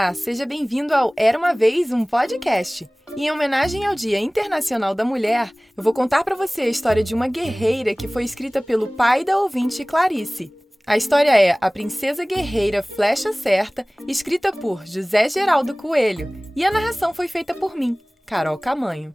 Olá, seja bem-vindo ao Era uma vez um podcast. Em homenagem ao Dia Internacional da Mulher, eu vou contar para você a história de uma guerreira que foi escrita pelo pai da ouvinte Clarice. A história é A Princesa Guerreira Flecha Certa, escrita por José Geraldo Coelho, e a narração foi feita por mim, Carol Camanho.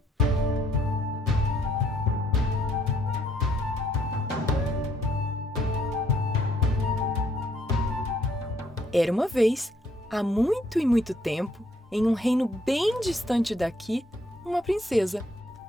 Era uma vez, há muito e muito tempo, em um reino bem distante daqui, uma princesa.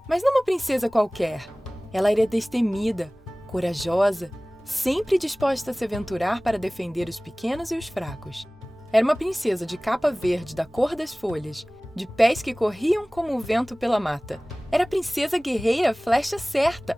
Mas não uma princesa qualquer. Ela era destemida, corajosa, sempre disposta a se aventurar para defender os pequenos e os fracos. Era uma princesa de capa verde da cor das folhas, de pés que corriam como o vento pela mata. Era a princesa guerreira Flecha Certa.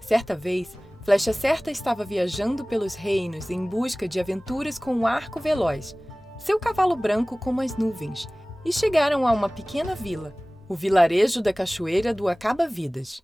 Certa vez, Flecha Certa estava viajando pelos reinos em busca de aventuras com um arco veloz, seu cavalo branco como as nuvens, e chegaram a uma pequena vila, o vilarejo da Cachoeira do Acaba-Vidas.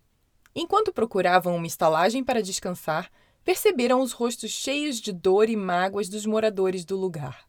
Enquanto procuravam uma estalagem para descansar, perceberam os rostos cheios de dor e mágoas dos moradores do lugar.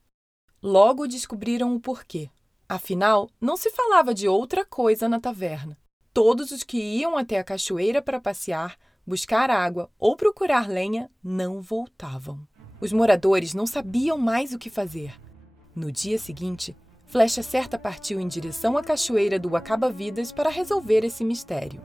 Logo descobriram o porquê. Afinal, não se falava de outra coisa na taverna. Todos os que iam até a cachoeira para passear buscar água ou procurar lenha não voltavam. Os moradores não sabiam mais o que fazer. No dia seguinte, Flecha Certa partiu em direção à cachoeira do Acaba-Vidas para resolver esse mistério.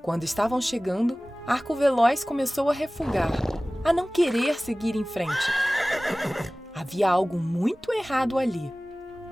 Quando estavam chegando, Arco Veloz começou a refugar, a não querer seguir em frente. Havia algo muito errado ali,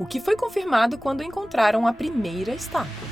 o que foi confirmado quando encontraram a primeira estátua.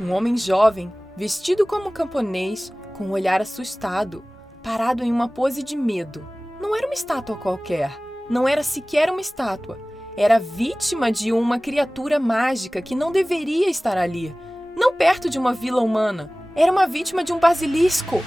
Um homem jovem, vestido como camponês, com um olhar assustado, parado em uma pose de medo. Não era uma estátua qualquer, não era sequer uma estátua. Era vítima de uma criatura mágica que não deveria estar ali, não perto de uma vila humana. Era uma vítima de um basilisco.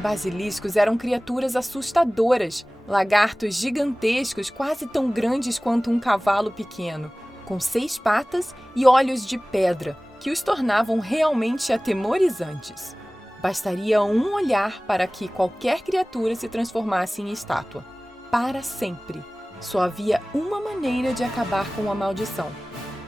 Basiliscos eram criaturas assustadoras, lagartos gigantescos, quase tão grandes quanto um cavalo pequeno, com seis patas e olhos de pedra, que os tornavam realmente atemorizantes. Bastaria um olhar para que qualquer criatura se transformasse em estátua. Para sempre. Só havia uma maneira de acabar com a maldição: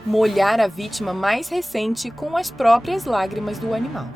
molhar a vítima mais recente com as próprias lágrimas do animal.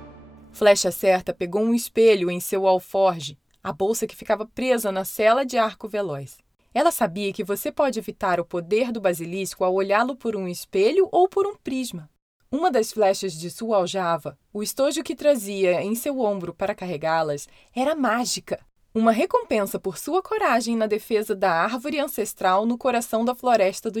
Flecha Certa pegou um espelho em seu alforge, a bolsa que ficava presa na cela de arco veloz. Ela sabia que você pode evitar o poder do basilisco ao olhá-lo por um espelho ou por um prisma. Uma das flechas de sua aljava, o estojo que trazia em seu ombro para carregá-las, era mágica. Uma recompensa por sua coragem na defesa da árvore ancestral no coração da floresta do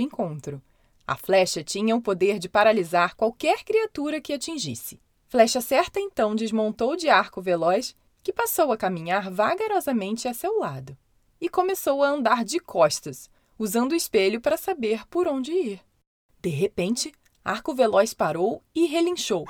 encontro. A flecha tinha o poder de paralisar qualquer criatura que atingisse. Flecha certa então desmontou de arco veloz, que passou a caminhar vagarosamente a seu lado. E começou a andar de costas, usando o espelho para saber por onde ir. De repente, Arco Veloz parou e relinchou,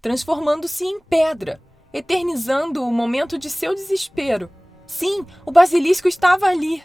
transformando-se em pedra, eternizando o momento de seu desespero. Sim, o basilisco estava ali.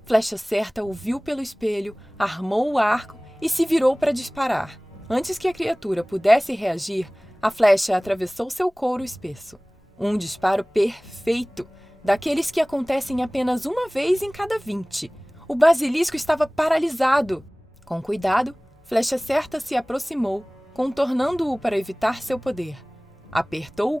Flecha Certa o viu pelo espelho, armou o arco e se virou para disparar. Antes que a criatura pudesse reagir, a flecha atravessou seu couro espesso. Um disparo perfeito, daqueles que acontecem apenas uma vez em cada vinte. O basilisco estava paralisado. Com cuidado, Flecha Certa se aproximou, contornando-o para evitar seu poder. Apertou o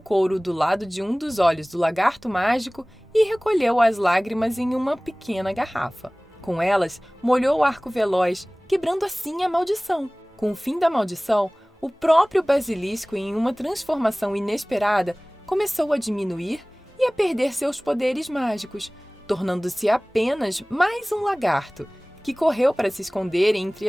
couro do lado de um dos olhos do lagarto mágico e recolheu as lágrimas em uma pequena garrafa. Com elas, molhou o arco veloz, quebrando assim a maldição. Com o fim da maldição, o próprio basilisco, em uma transformação inesperada, começou a diminuir e a perder seus poderes mágicos, tornando-se apenas mais um lagarto que correu para se esconder entre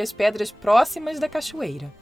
as pedras próximas da cachoeira.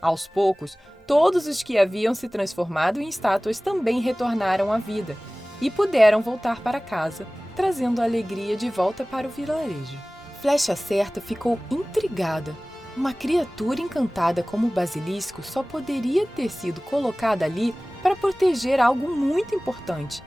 Aos poucos, todos os que haviam se transformado em estátuas também retornaram à vida e puderam voltar para casa, trazendo a alegria de volta para o vilarejo. Flecha Certa ficou intrigada. Uma criatura encantada como o basilisco só poderia ter sido colocada ali para proteger algo muito importante.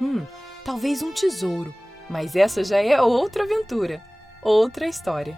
Hum, talvez um tesouro. Mas essa já é outra aventura outra história.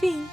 Fim.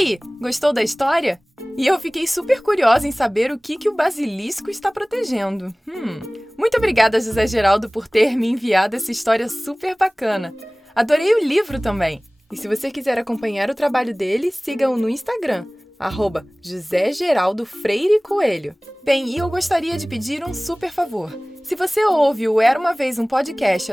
Aí, gostou da história? E eu fiquei super curiosa em saber o que, que o basilisco está protegendo. Hum. Muito obrigada, José Geraldo, por ter me enviado essa história super bacana. Adorei o livro também! E se você quiser acompanhar o trabalho dele, siga-o no Instagram, arroba José Geraldo Freire Coelho. Bem, e eu gostaria de pedir um super favor. Se você ouve o Era Uma Vez um Podcast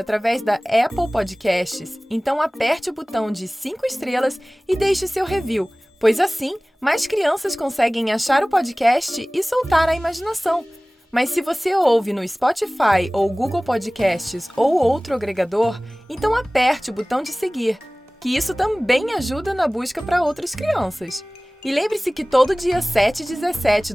através da Apple Podcasts, então aperte o botão de 5 estrelas e deixe seu review, pois assim mais crianças conseguem achar o podcast e soltar a imaginação. Mas se você ouve no Spotify ou Google Podcasts ou outro agregador, então aperte o botão de seguir, que isso também ajuda na busca para outras crianças. E lembre-se que todo dia 7 e 17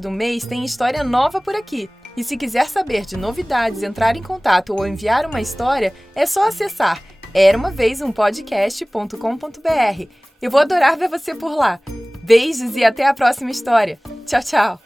do mês tem história nova por aqui. E se quiser saber de novidades, entrar em contato ou enviar uma história, é só acessar era uma vez um podcast.com.br. Eu vou adorar ver você por lá. Beijos e até a próxima história. Tchau, tchau.